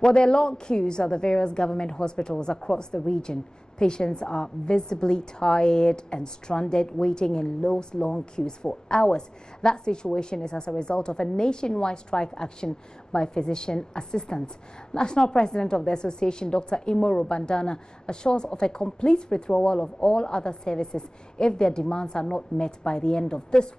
Well, there are long queues at the various government hospitals across the region. Patients are visibly tired and stranded, waiting in those long queues for hours. That situation is as a result of a nationwide strike action by physician assistants. National President of the Association, Dr. Imoro Bandana, assures of a complete withdrawal of all other services if their demands are not met by the end of this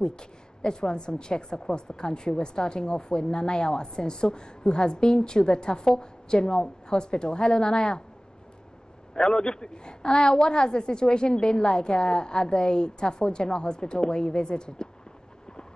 week. Let's run some checks across the country. We're starting off with Nanaya Wasenso, who has been to the Tafo General Hospital. Hello, Nanaya. Hello, Gifty. Nanaya, what has the situation been like uh, at the Tafo General Hospital where you visited?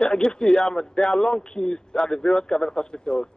Yeah, Gifty, um, there are long queues at the various government hospitals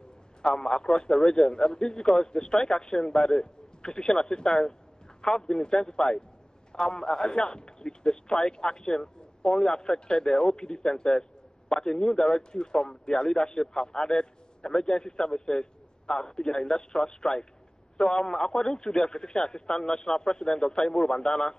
um, across the region. Um, this is because the strike action by the physician assistants has been intensified. Um, earlier the strike action only affected the OPD centers but a new directive from their leadership have added emergency services to their industrial strike. So, um, according to the Physician Assistant National President, Dr. Imoro Bandana,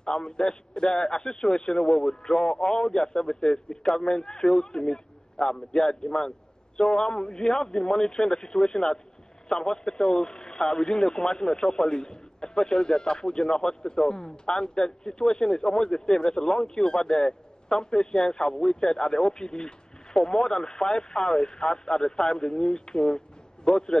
um, the, the association will withdraw all their services if government fails to meet um, their demands. So, um, we have been monitoring the situation at some hospitals uh, within the Kumasi metropolis, especially the Tafo General Hospital, mm. and the situation is almost the same. There's a long queue over there some patients have waited at the OPD for more than five hours as at the time the news team go to the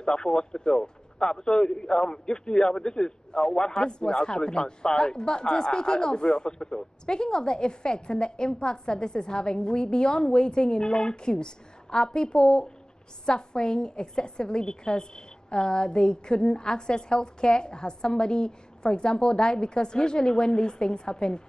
Tafo hospital. Uh, so, um, Gifty, uh, this is uh, what has been actually transpired but, but speaking at, of, the hospital. Speaking of the effects and the impacts that this is having, we, beyond waiting in long queues, are people suffering excessively because uh, they couldn't access health care? Has somebody, for example, died? Because usually when these things happen,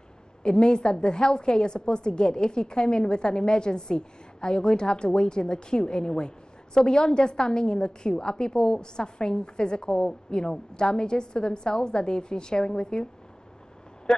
it means that the health care you're supposed to get, if you come in with an emergency, uh, you're going to have to wait in the queue anyway. So beyond just standing in the queue, are people suffering physical, you know, damages to themselves that they've been sharing with you?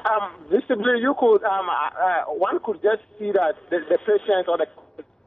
Um, visibly, you could, um, uh, uh, one could just see that the, the patients or the,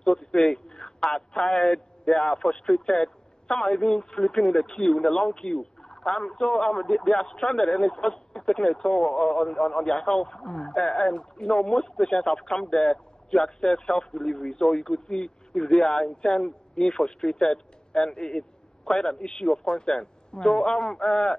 so to say, are tired, they are frustrated. Some are even sleeping in the queue, in the long queue. Um, so um, they, they, are stranded, and it's also taking a toll on, on, on their health. Mm. Uh, and you know, most patients have come there to access health delivery. So you could see if they are in turn being frustrated, and it's quite an issue of concern. Right. So um, uh,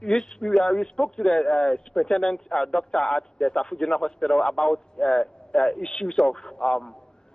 we, we, uh, we, spoke to the uh, superintendent uh, doctor at the General Hospital about uh, uh, issues of um,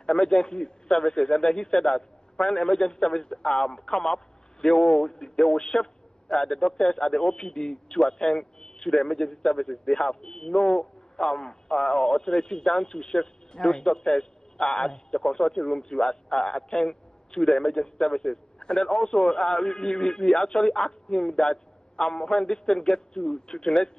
emergency services, and then he said that when emergency services um, come up, they will they will shift uh, the doctors at the OPD to attend to the emergency services. They have no um, uh, alternative than to shift All those right. doctors uh, at the consulting room to uh, attend to the emergency services. And then also, uh, we, we, we, actually asked him that um, when this thing gets to, to, to, next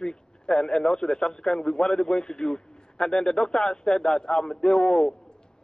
week and, and also the subsequent week, what are they going to do? And then the doctor said that um, they will,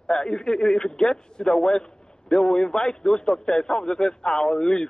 uh, if, if it gets to the West, they will invite those doctors. Some of the doctors are on leave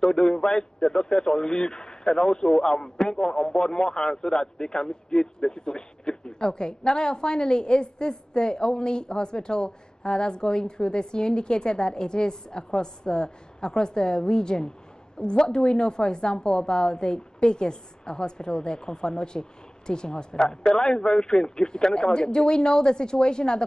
so they invite the doctors on leave and also um, bring on, on board more hands so that they can mitigate the situation. Okay. Now, finally, is this the only hospital uh, that's going through this? You indicated that it is across the across the region. What do we know, for example, about the biggest uh, hospital, the Anokye Teaching Hospital? Uh, the line is very faint. Can you come again? Do we know the situation at the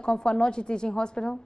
Anokye Teaching Hospital?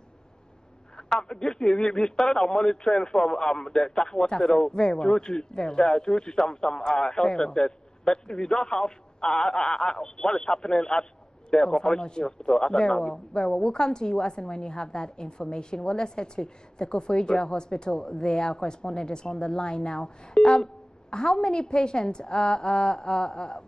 Um, this we, we started our monitoring from um, the Tafo Hospital well. through to well. uh, through to some some uh, health Very centers, well. but we don't have uh, uh, uh what is happening at the oh, Hospital. Very well, very well. We'll come to you as and when you have that information. Well, let's head to the Koforidua Hospital. There, our correspondent is on the line now. Um, how many patients? Uh,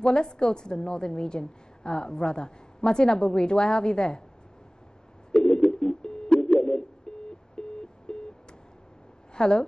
well, let's go to the northern region, rather. Martina Bugri, do I have you there? Hello?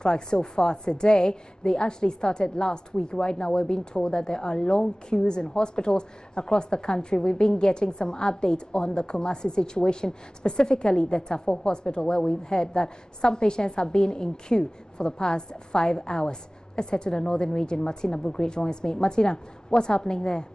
Strike so far today. They actually started last week. Right now, we're being told that there are long queues in hospitals across the country. We've been getting some updates on the Kumasi situation, specifically the Tafo Hospital, where we've heard that some patients have been in queue for the past five hours. Let's head to the northern region. Martina Bugri joins me. Martina, what's happening there?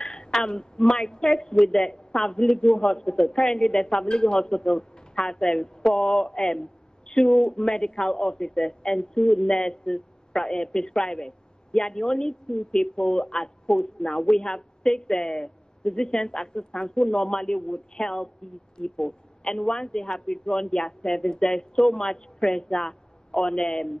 Um, my test with the Savelugu Hospital. Currently, the Savelugu Hospital has um, four um, two medical officers and two nurses uh, prescribers. They are the only two people at post now. We have six uh, physicians assistants who normally would help these people. And once they have withdrawn their service, there's so much pressure on um,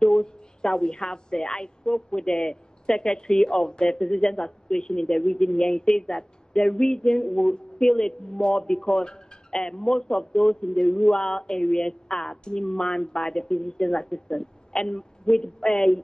those that we have there. I spoke with the secretary of the Physicians Association in the region here. He says that the region will feel it more because uh, most of those in the rural areas are being manned by the physician assistants. And with uh,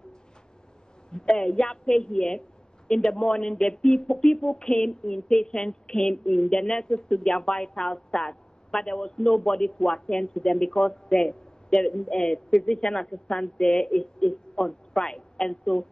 uh, Yapei here, in the morning, the people people came in, patients came in, the nurses took their vital stats, but there was nobody to attend to them because the the uh, physician assistant there is, is on strike, and so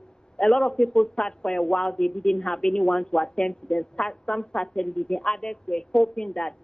a lot of people sat for a while. They didn't have anyone to attend to them. Some started leaving. Others were hoping that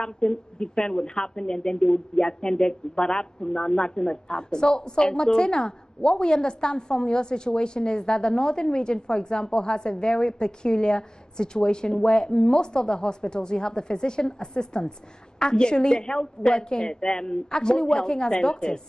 something different would happen and then they would be attended, but up to now, nothing has happened. So, so and Martina, so, what we understand from your situation is that the northern region, for example, has a very peculiar situation where most of the hospitals, you have the physician assistants actually yes, working, um, actually working as centers. doctors.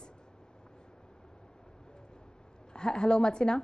H hello, Martina?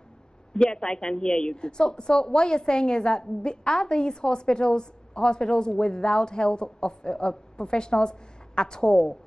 Yes, I can hear you. So, so what you're saying is that the, are these hospitals hospitals without health of, uh, professionals at all?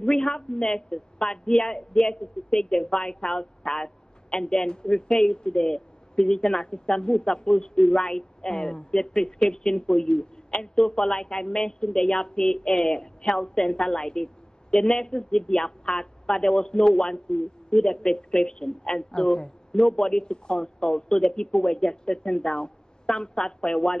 We have nurses, but they are there to take the vital stats and then refer you to the physician assistant who's supposed to write uh, mm. the prescription for you. And so, for like I mentioned, the Yapei uh, Health Center like this, the nurses did their part, but there was no one to do the prescription. And so, okay. nobody to consult. So, the people were just sitting down some sat for a while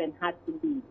and had to leave.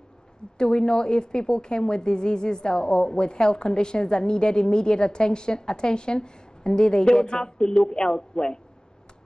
Do we know if people came with diseases that, or with health conditions that needed immediate attention? Attention, and did they? They would have to look elsewhere,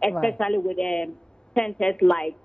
especially right. with um, centers like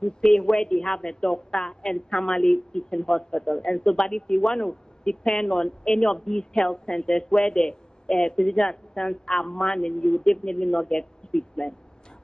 Dupe, where they have a doctor and Tamale Teaching Hospital. And so, but if you want to depend on any of these health centers where the uh, physician assistants are manning, you will definitely not get treatment.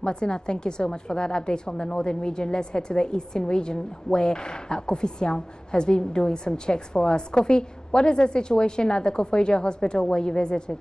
Martina, thank you so much for that update from the northern region. Let's head to the eastern region where uh, Kofi Siang has been doing some checks for us. Kofi, what is the situation at the Koforidua Hospital where you visited?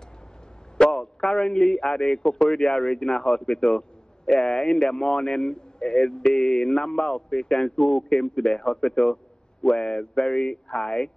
Well, currently at the Koforidua Regional Hospital, uh, in the morning, uh, the number of patients who came to the hospital were very high.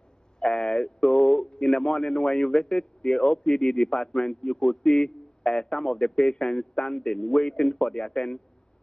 Uh, so in the morning, when you visit the OPD department, you could see uh, some of the patients standing, waiting for their turn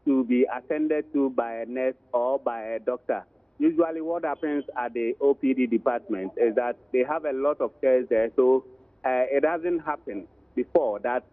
to be attended to by a nurse or by a doctor. Usually, what happens at the OPD department is that they have a lot of chairs there, so uh, it doesn't happen before that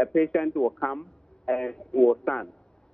a patient will come and will stand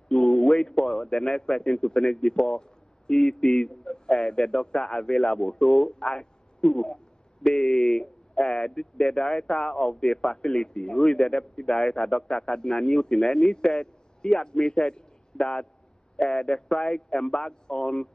to wait for the next person to finish before he sees uh, the doctor available. So, as to the uh, the director of the facility, who is the deputy director, Dr. Cardinal Newton, and he said he admitted that uh, the strike embarked on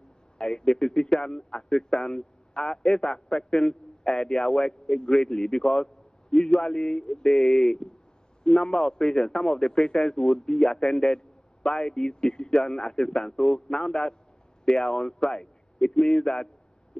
uh, the physician assistants uh, is affecting uh, their work greatly because usually the number of patients, some of the patients would be attended by these physician assistants. So now that they are on strike, it means that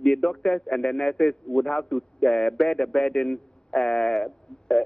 the doctors and the nurses would have to uh, bear the burden, uh, uh,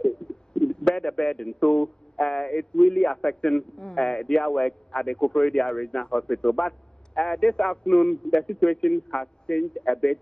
bear the burden. So uh, it's really affecting mm. Uh, their work at the Koforidua Regional Hospital. But uh, this afternoon, the situation has changed a bit.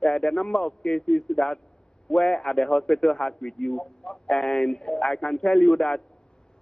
the number of cases that were at the hospital has reduced, and I can tell you that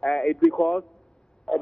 it's because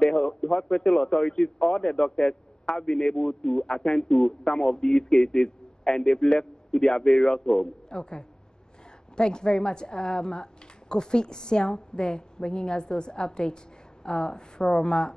the hospital authorities or the doctors have been able to attend to some of these cases and they've left to their various homes. Okay. Thank you very much. Um, Kofi Siang there bringing us those updates uh, from uh,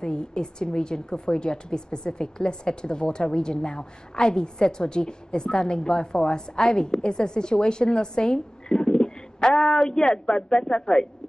the eastern region, Koforidua to be specific. Let's head to the Volta region now. Ivy Setordji is standing by for us. Ivy, is the situation the same? Uh, yes, but better,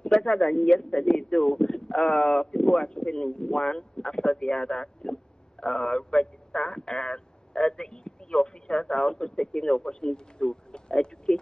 better than yesterday, though. Uh, people are coming one after the other to uh, register, and uh, the officials are also taking the opportunity to educate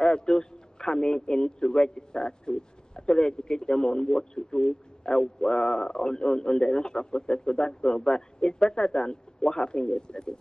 uh, those coming in to register to actually educate them on what to do uh, uh, on, on, on the electoral process. So that's good, but it's better than what happened yesterday.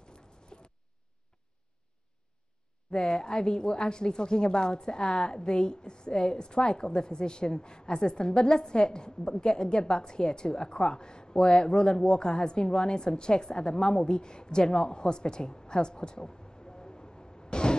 The Ivy, we're actually talking about uh, the uh, strike of the physician assistant. But let's get, get back here to Accra, where Roland Walker has been running some checks at the Mamobi General Hospital. Hospital.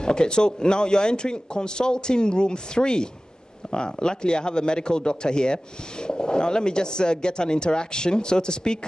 Okay, so now you're entering consulting room three. Ah, luckily, I have a medical doctor here. Now, let me just uh, get an interaction, so to speak.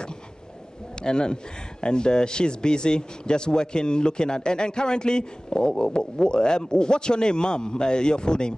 And, and uh, she's busy just working, looking at. And, and currently, um, what's your name, ma'am? Uh, your full name?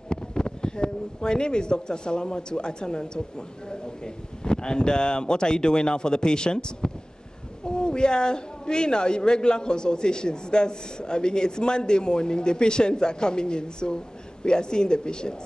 Um, my name is Dr. Salamatu Atanantokma. And um, what are you doing now for the patient? Oh, we are doing our regular consultations. That's, I mean, it's Monday morning. The patients are coming in, so we are seeing the patients.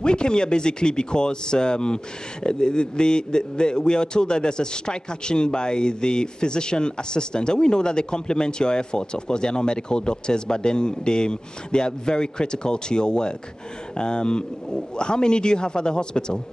We came here basically because um, the, the, the, we are told that there's a strike action by the physician assistant, and we know that they complement your efforts. Of course, they are not medical doctors, but then they, they are very critical to your work. Um, how many do you have at the hospital?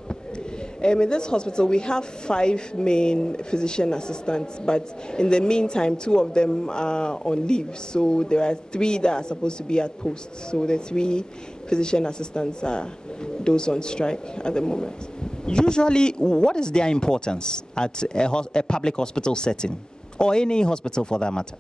Um, in this hospital, we have five main physician assistants, but in the meantime, two of them are on leave. So there are three that are supposed to be at post. So the three physician assistants are those on strike at the moment. Usually, what is their importance at a, a public hospital setting? Or any hospital for that matter?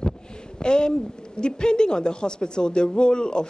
Um, depending on the hospital, the role of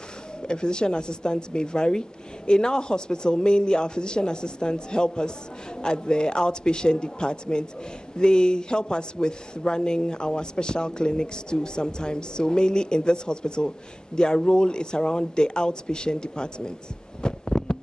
a physician assistant may vary. In our hospital, mainly our physician assistants help us at the outpatient department. They help us with running our special clinics too sometimes. So mainly in this hospital, their role is around the outpatient department.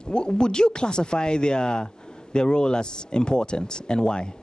W would you classify their, their role as important and why?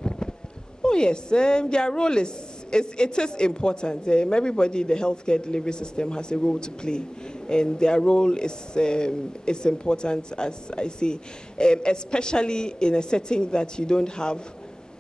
Oh yes, um, their role is it's, it is important. Um, everybody in the healthcare delivery system has a role to play, and their role is um, is important, as I say, um, especially in a setting that you don't have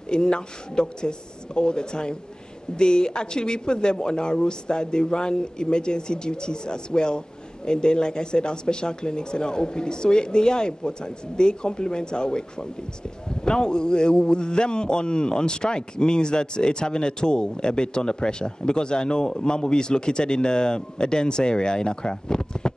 enough doctors all the time. They actually we put them on our roster. They run emergency duties as well and then, like I said, our special clinics and our OPD. So they are important. They complement our work from day to day. Now, uh, them on, on strike means that it's having a toll a bit on the pressure because I know Mamobi is located in a, a dense area in Accra.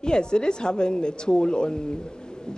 Yes, it is having a toll on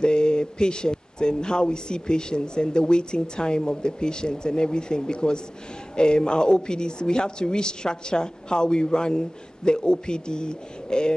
the patient and how we see patients and the waiting time of the patients and everything because um, our OPDs, we have to restructure how we run the OPD.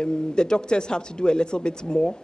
Um, the doctors have to do a little bit more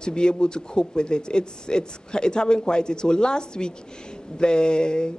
to be able to cope with it. It's, it's, it's having quite a toll. Last week, the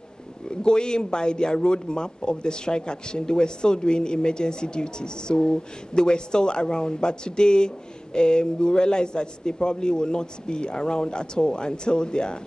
going by their roadmap of the strike action, they were still doing emergency duties, so they were still around. But today, um, we realize that they probably will not be around at all until their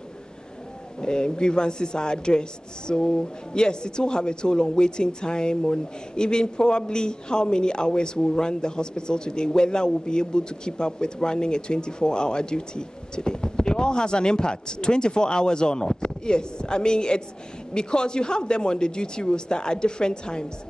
uh, grievances are addressed. So yes, it will have a toll on waiting time, on even probably how many hours we'll run the hospital today, whether we'll be able to keep up with running a 24-hour duty today. It all has an impact, 24 hours or not. Yes, I mean it's because you have them on the duty roster at different times.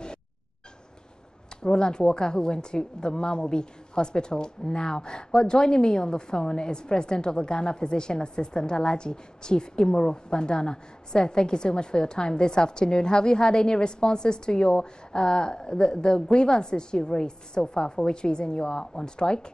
Roland Walker, who went to the Mamobi Hospital now. Well, joining me on the phone is President of the Ghana Physician Assistant Alhaji Chief Imoro Bandana. Sir, thank you so much for your time this afternoon. Have you had any responses to your uh, the, the grievances you've raised so far, for which reason you are on strike?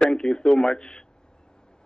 Thank you so much.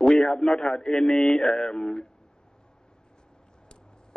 We have not had any um,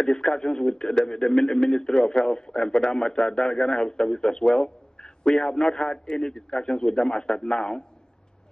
discussions with the, the Ministry of Health and for that matter, Ghana Health Service as well. We have not had any discussions with them as of now.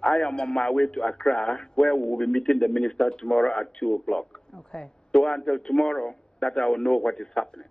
I am on my way to Accra, where we will be meeting the minister tomorrow at 2 o'clock. Okay. So until tomorrow, that I will know what is happening.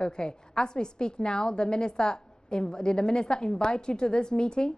Okay. As we speak now, the minister did the minister invite you to this meeting?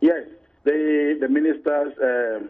Yes, the the ministers. Uh,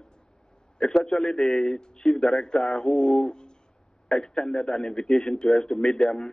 it's actually the chief director who extended an invitation to us to meet them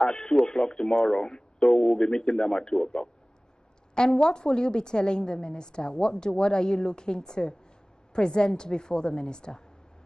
at 2 o'clock tomorrow. So we'll be meeting them at 2 o'clock. And what will you be telling the minister? What, do, what are you looking to present before the minister?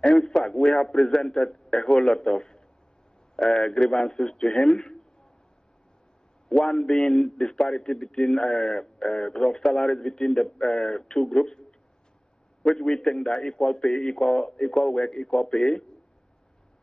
In fact, we have presented a whole lot of uh, grievances to him. One being disparity between uh, uh, of salaries between the uh, two groups, which we think that equal pay, equal equal work, equal pay.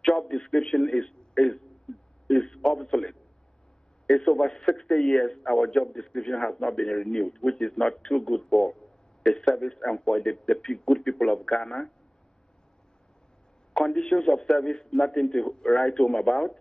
Job description is is is obsolete It's over 60 years our job description has not been renewed, which is not too good for the service and for the, the good people of Ghana. Conditions of service, nothing to write home about.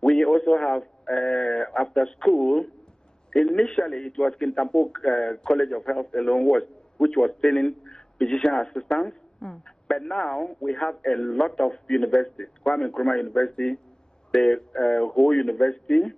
We also have uh, after school. Initially, it was Kintampo uh, College of Health alone, was which was training physician assistants. Mm. But now we have a lot of universities. Kwame Nkrumah University, the uh, Ho University,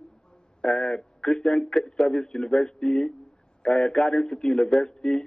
uh, Christian Service University, uh, Garden City University,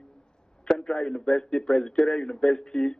Central University, Presbyterian University,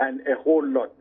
and a whole lot.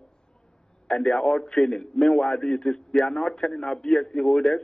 And they are all training. Meanwhile, is, they are now turning out BSc holders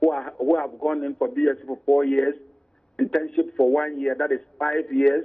who, are, who have gone in for BSc for four years, internship for one year, that is five years,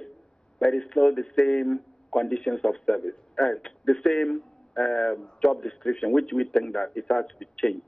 but it's still the same conditions of service, uh, the same um, job description, which we think that it has to be changed.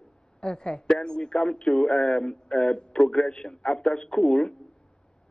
Okay. Then we come to um, uh, progression. After school,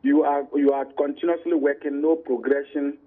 you are you are continuously working, no progression.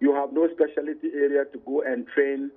You have no specialty area to go and train,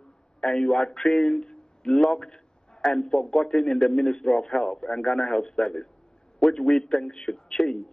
and you are trained, locked, and forgotten in the Ministry of Health and Ghana Health Service, which we think should change.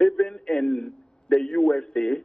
Even in the USA,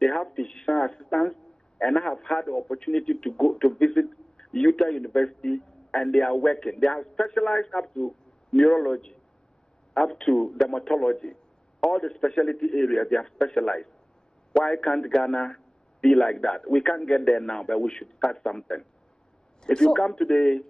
they have physician assistants, and I have had the opportunity to go to visit Utah University, and they are working. They are specialized up to neurology, up to dermatology, all the specialty areas. They are specialized. Why can't Ghana be like that? We can't get there now, but we should start something. If you come to the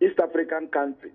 East African countries,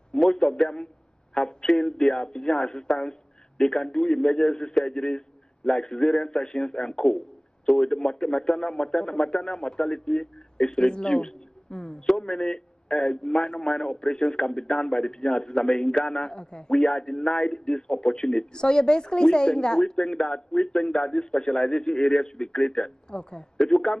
most of them have trained their physician assistants. They can do emergency surgeries like cesarean sections and co. So the maternal, maternal, maternal mortality is reduced. Mm. So many uh, minor, minor operations can be done by the physician assistant. in Ghana, okay. we are denied this opportunity. So you're basically we saying think, that we think that we think that this specialization area should be created. Okay. If you come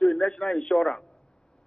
to the national insurance,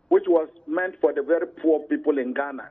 which was meant for the very poor people in Ghana,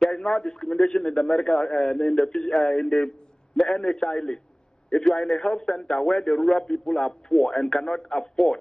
there is now discrimination in the medical uh, in the uh, in the, the NHI list. If you are in a health center where the rural people are poor and cannot afford,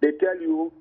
they tell you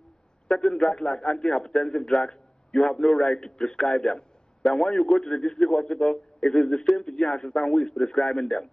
certain drugs like antihypertensive drugs, you have no right to prescribe them. But when you go to the district hospital, it is the same physician assistant who is prescribing them.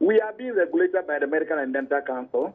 We are being regulated by the Medical and Dental Council,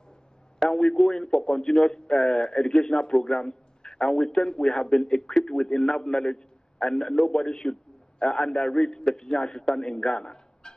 and we go in for continuous uh, educational programs, and we think we have been equipped with enough knowledge, and nobody should uh, underrate the physician assistant in Ghana.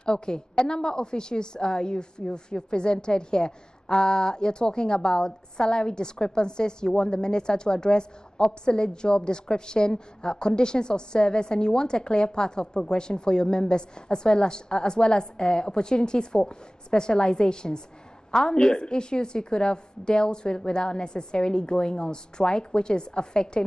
Okay, a number of issues uh, you've, you've, you've presented here. Uh, you're talking about salary discrepancies. You want the minister to address obsolete job description, uh, conditions of service, and you want a clear path of progression for your members, as well as uh, as well as uh, opportunities for specializations. Are these yes. issues you could have dealt with without necessarily going on strike, which is affecting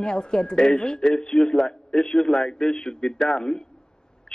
healthcare delivery? Issues like issues like this should be done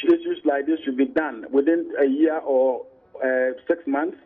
issues like this should be done within a year or uh, six months,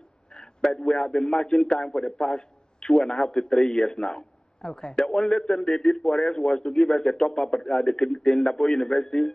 but we have been marching time for the past two and a half to three years now. Okay. The only thing they did for us was to give us a top up at uh, the Kintampo University,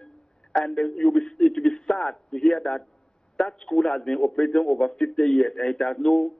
and you'll be, it will be sad to hear that that school has been operating over 50 years and it has no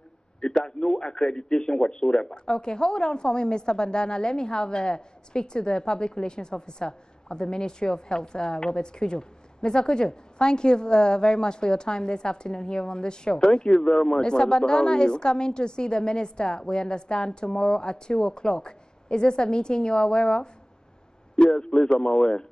it has no accreditation whatsoever. Okay, hold on for me, Mr. Bandana. Let me have uh, speak to the public relations officer of the Ministry of Health, uh, Robert Cudjoe. Mr. Cudjoe, thank you uh, very much for your time this afternoon here on this show. Thank you very much. Mr. Bandana is coming to see the minister, we understand, tomorrow at 2 o'clock. Is this a meeting you are aware of? Yes, please, I'm aware.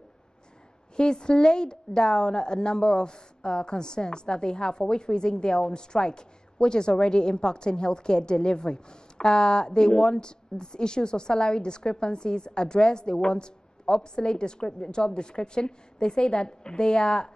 He's laid down a number of uh, concerns that they have, for which reason they are on strike, which is already impacting healthcare delivery. Uh, they yes. want issues of salary discrepancies addressed. They want obsolete descript job description. They say that they are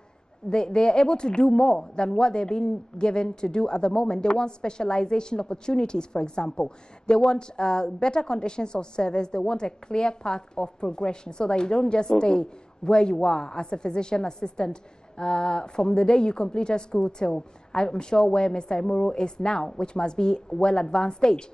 they, they are able to do more than what they're being given to do at the moment. They want specialization opportunities, for example. They want uh, better conditions of service. They want a clear path of progression so that you don't just stay mm -hmm. where you are as a physician assistant uh, from the day you completed school till I'm sure where Mr. Imoro is now, which must be well advanced stage.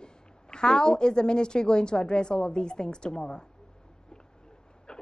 How mm -hmm. is the ministry going to address all of these things tomorrow?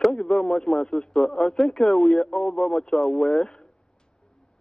Thank you very much, my sister. I think uh, we are all very much aware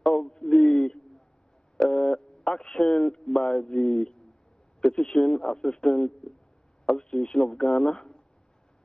of the uh, action by the Physician Assistant Association of Ghana,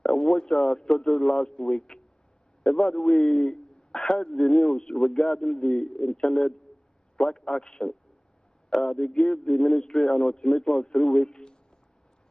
uh, which uh, started last week. Fact, we heard the news regarding the intended strike action, uh, they gave the ministry an ultimatum of three weeks,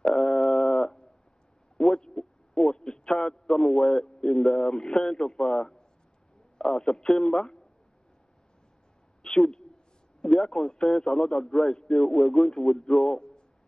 uh, which was to start somewhere in the 10th of uh, uh, September. Should their concerns are not addressed, they were going to withdraw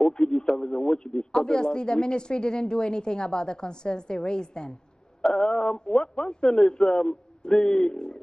OPD services, which they Obviously, the week. ministry didn't do anything about the concerns they raised then. Um, what, one thing is um, the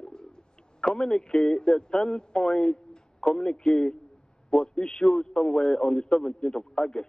communique, the 10 point communique was issued somewhere on the 17th of August.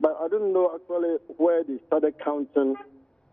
But I don't know actually where they started counting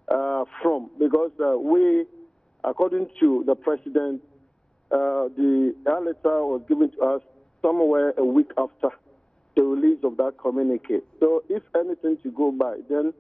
uh, from because uh, we, according to the president, uh, the letter was given to us somewhere a week after the release of that communique. So, if anything to go by, then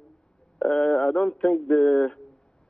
uh, I don't think the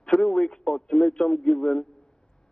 three weeks ultimatum given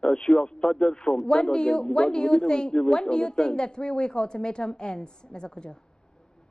uh, should have started from. When do you when do you think when do you think the three week ultimatum ends, Mr. Cudjoe?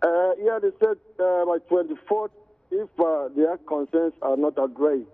Uh, yeah, they said uh, by 24th, if uh, their concerns are not addressed,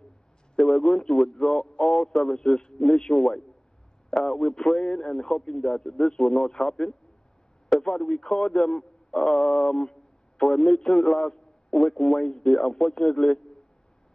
they were going to withdraw all services nationwide. Uh, we're praying and hoping that this will not happen. In fact, we called them um, for a meeting last week, Wednesday. Unfortunately,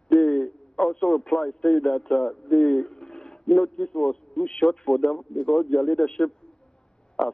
they also replied saying that uh, the notice was too short for them because their leadership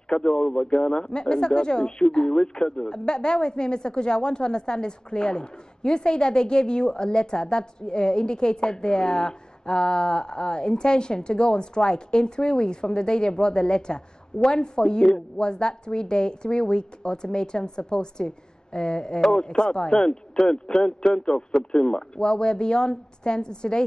scattered all over Ghana M- and Mr. that Cudjoe, it should be rescheduled. Be- bear with me, Mr. Cudjoe. I want to understand this clearly. You say that they gave you a letter that uh, indicated their uh, uh, intention to go on strike in three weeks from the day they brought the letter. When for you was that three day, three week ultimatum supposed to uh, uh, Oh, expire? 10th, 10th, 10th, 10th of September. Well, we're beyond 10th, today,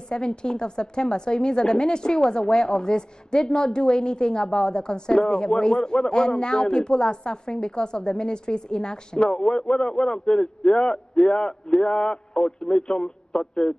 17th of September. So it means that the ministry was aware of this, did not do anything about the concerns No, they have what- raised, what- what- and I'm now saying is- people are suffering because of the ministry's inaction. No, what, what, I- what I'm saying is their, their, their ultimatum started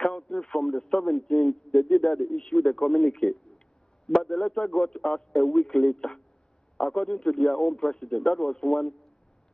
counting from the 17th. They did that, they issued a communique. But the letter got to us a week later, according to their own president. That was when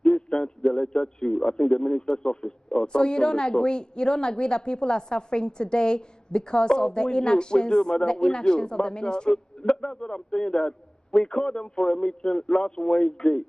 they sent the letter to, I think, the minister's office. Or So you don't agree? You don't agree that people are suffering today because Oh, of the we do, inactions, do, madam, the inactions of But, the ministry? Uh, that's what I'm saying. That we called them for a meeting last Wednesday,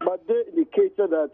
but they indicated that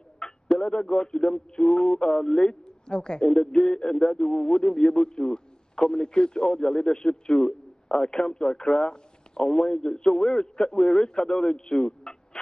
the letter got to them too uh, late okay. in the day, and that they wouldn't be able to communicate to all their leadership to uh, come to Accra on Wednesday. So we we rescheduled it to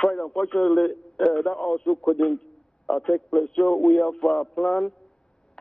Friday. Unfortunately, uh, that also couldn't uh, take place. So we have uh, planned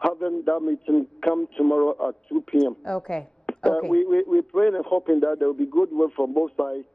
having that meeting come tomorrow at 2 p.m. Okay. Uh, we, we, we're praying and hoping that there will be goodwill from both sides.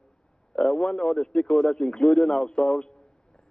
Uh, one, all the stakeholders, including ourselves,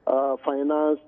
uh, finance,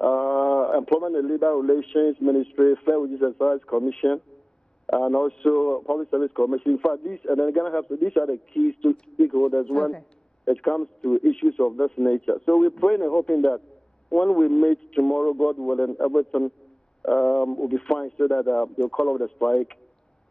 uh, employment and labor relations ministry, fair wages and salaries commission, and also public service commission. In fact, these and then Ghana have to, these are the keys to stakeholders when Okay. It comes to issues of this nature. So we're praying and hoping that when we meet tomorrow, God willing, everything um, will be fine so that uh, they'll call off the strike.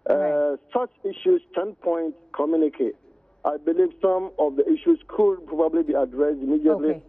Uh, such issues, 10 point communicate. I believe some of the issues could probably be addressed immediately. Okay.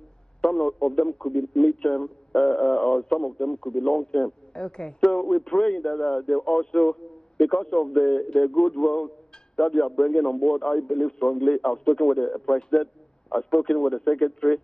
Some of- them could be mid term, uh, uh, or some of them could be long term. Okay. So we're praying that uh, they also, because of the, the goodwill that they are bringing on board, I believe strongly. I've spoken with the president, I've spoken with the secretary,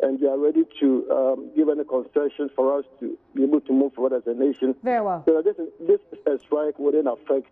and they are ready to um, give any concessions for us to be able to move forward as a nation. Very well. So this, this uh, strike wouldn't affect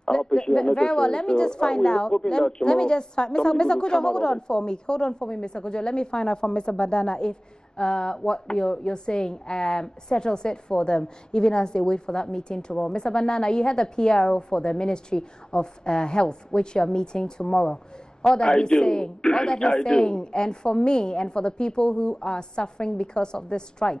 our Ve- patient. ve- Very well. Let me just uh, find out. Let, let me just find. Mr. Mr. Cudjoe, hold on for me. Hold on for me, Mr. Cudjoe. Let me find out from Mr. Bandana if uh, what you're, you're saying um, settles it for them, even as they wait for that meeting tomorrow. Mr. Bandana, you had the PRO for the Ministry of uh, Health, which you're meeting tomorrow. All that I he's do. saying, all that I he's do. saying, and for me and for the people who are suffering because of this strike,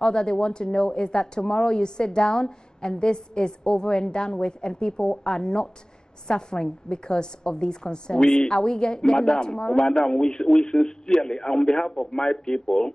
all that they want to know is that tomorrow you sit down and this is over and done with, and people are not suffering because of these concerns. We, are we get, getting Madam, tomorrow? Madam, we, we sincerely, on behalf of my people,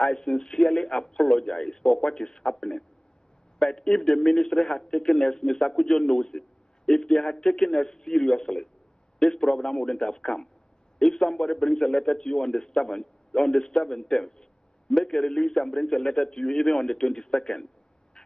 I sincerely apologize for what is happening. But if the ministry had taken us, Mr. Cudjoe knows it, if they had taken us seriously, this problem wouldn't have come. If somebody brings a letter to you on the 7th, on the 17th, make a release and brings a letter to you even on the 22nd,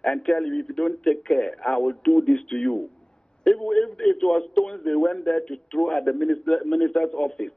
and tell you if you don't take care, I will do this to you. If, if it was stones they went there to throw at the minister, minister's office,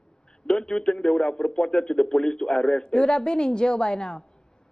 don't you think they would have reported to the police to arrest them? You would have been in jail by now.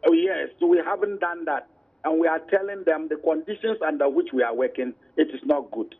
Oh, yes, so we haven't done that. And we are telling them the conditions under which we are working, it is not good.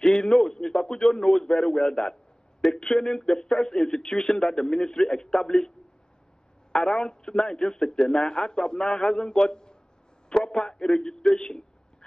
He knows, Mr. Cudjoe knows very well that the training, the first institution that the ministry established around 1969, as of now, hasn't got proper registration.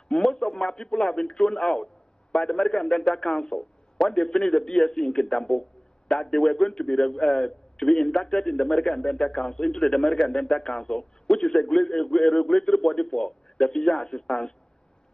Most of my people have been thrown out by the American Dental Council when they finished the BSc in Kintampo, that they were going to be uh, to be inducted in the American Dental Council into the American Dental Council, which is a, a regulatory body for the physician assistance,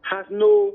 has no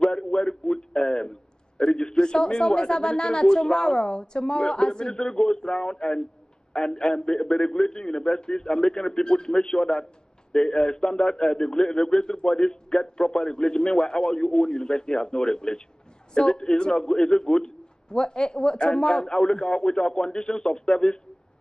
very very good um, registration. So, so Mr. Bandana, tomorrow, round, tomorrow, the, the ministry goes around and and and be, be regulating universities and making people to make sure that the uh, standard uh, the regulatory bodies get proper regulation. Meanwhile, our own university has no regulation. So, is it is, is it good? What, it, what, tomorrow... and, and I look at, with our conditions of service,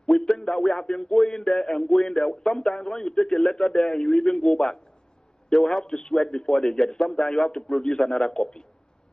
we think that we have been going there and going there. Sometimes when you take a letter there and you even go back, they will have to sweat before they get it. Sometimes you have to produce another copy.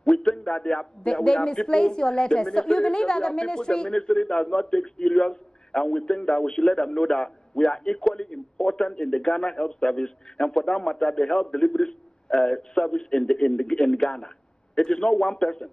We think that they are. They, they misplace people, your letters. So you believe that the ministry. the ministry does not take serious, and we think that we should let them know that we are equally important in the Ghana Health Service, and for that matter, the health delivery uh, service in the, in the, in Ghana. It is not one person.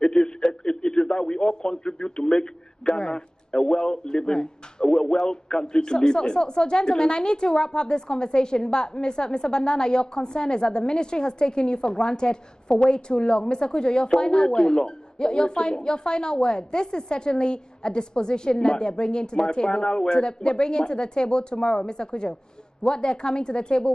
It is it, it is that we all contribute to make Ghana. Right a well living, right. a well country to so, live so, in. So, so gentlemen, I need to wrap up this conversation, but Mr. Mr. Bandana, your concern is that the ministry has taken you for granted for way too long. Mr. Cudjoe, your for final word. Your, your, fin your, final word. This is certainly a disposition that my, they're bringing to the table. Word, to the, they're bringing my, to the table tomorrow, Mr. Cudjoe. What they're coming to the table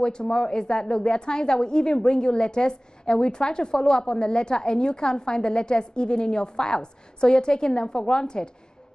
with tomorrow is that look, there are times that we even bring you letters and we try to follow up on the letter, and you can't find the letters even in your files. So you're taking them for granted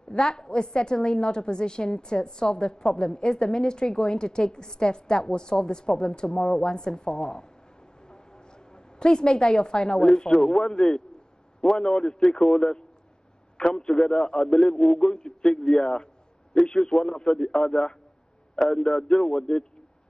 that is certainly not a position to solve the problem. Is the ministry going to take steps that will solve this problem tomorrow once and for all? Please make that your final word. So when the when all the stakeholders come together, I believe we're going to take their issues one after the other and uh, deal with it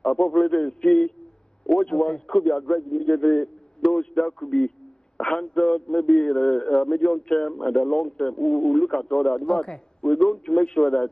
appropriately and see which okay. ones could be addressed immediately, those that could be handled maybe in a, a, medium term and a long term. We'll, we'll look at all that. But okay. we're going to make sure that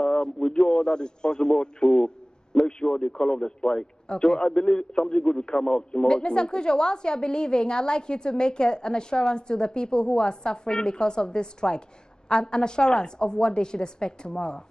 um, we do all that is possible to make sure they call off the strike. Okay. So I believe something good will come out tomorrow. Mr. Cudjoe, whilst you are believing, I'd like you to make a, an assurance to the people who are suffering because of this strike, an, an assurance of what they should expect tomorrow.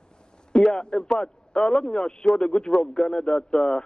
Yeah, in fact, uh, let me assure the good people of Ghana that uh,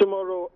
tomorrow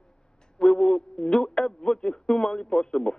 we will do everything humanly possible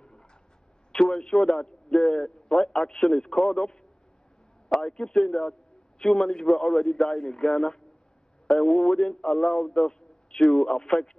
to ensure that the right action is called off. I keep saying that too many people are already dying in Ghana, and we wouldn't allow this to affect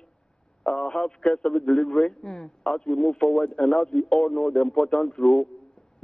uh, healthcare service delivery mm. as we move forward, and as we all know the important role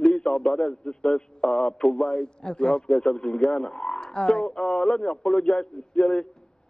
these our brothers and sisters uh, provide okay. to healthcare service in Ghana. All so right. uh, let me apologize sincerely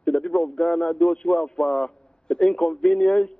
to the people of Ghana, those who have uh, inconvenienced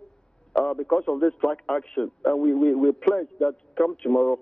uh, because of this strike action. And we, we, we pledge that come tomorrow,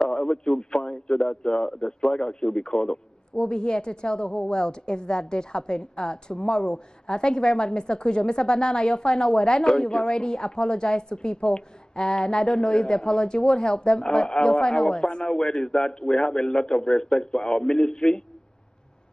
uh, everything will be fine so that uh, the strike action will be called off. We'll be here to tell the whole world if that did happen uh, tomorrow. Uh, thank you very much, Mr. Cudjoe. Mr. Bandana, your final word. I know thank you've you. already apologized to people, and I don't know yeah. if the apology would help them, but our, your final our word. final word is that we have a lot of respect for our ministry.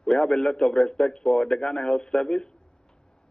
We have a lot of respect for the Ghana Health Service,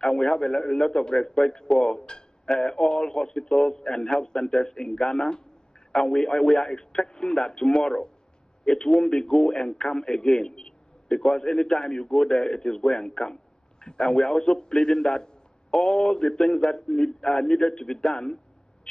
and we have a lot of respect for uh, all hospitals and health centers in Ghana. And we, we are expecting that tomorrow it won't be go and come again because anytime you go there, it is go and come. And we are also pleading that all the things that need, are needed to be done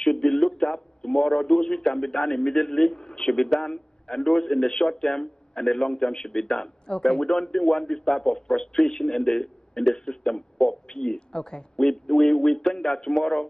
should be looked up tomorrow. Those which can be done immediately should be done, and those in the short term and the long term should be done. Okay. But we don't want this type of frustration in the in the system for peace. Okay. We, we, we think that tomorrow,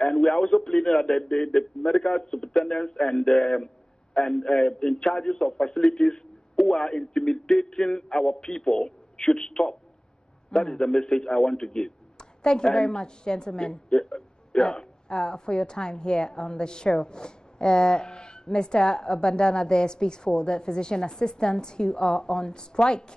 and we are also pleading that the, the, the medical superintendents and, um, and uh, in charges of facilities who are intimidating our people should stop. That mm. is the message I want to give. Thank you and, very much, gentlemen. Yeah. yeah. Uh, uh, for your time here on the show. Uh, Mr. Bandana there speaks for the physician assistants who are on strike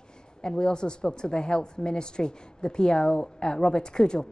and we also spoke to the health ministry, the PRO, uh, Robert Cudjoe.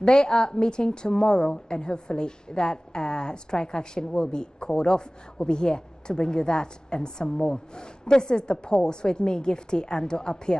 They are meeting tomorrow, and hopefully that uh, strike action will be called off. We'll be here to bring you that and some more. This is the pulse with me, Gifty Andoh, up here.